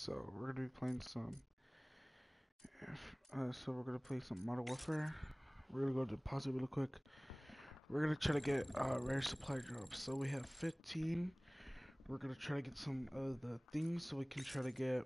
So we're gonna be playing some. Uh, so we're gonna play some Modern Warfare. We're gonna go to deposit real quick. We're gonna try to get uh, rare supply drops. So we have 15. We're gonna try to get some of the things so we can try to get.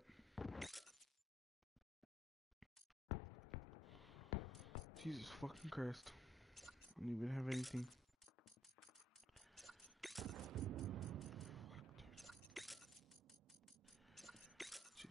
Jesus fucking Christ! I don't even have anything.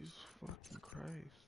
Jesus fucking Christ.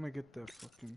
I wanna get that fucking.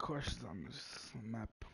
Questions on this map.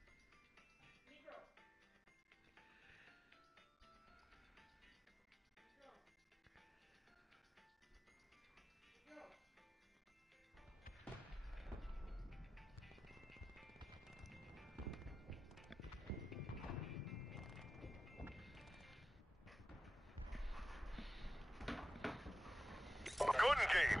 Game.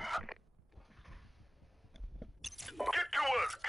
Get to work.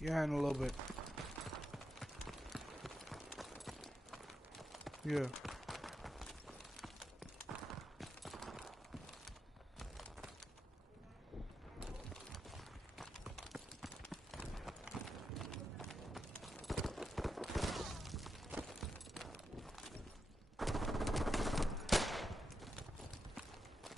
Yeah, in a little bit. Yeah.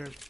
Okay.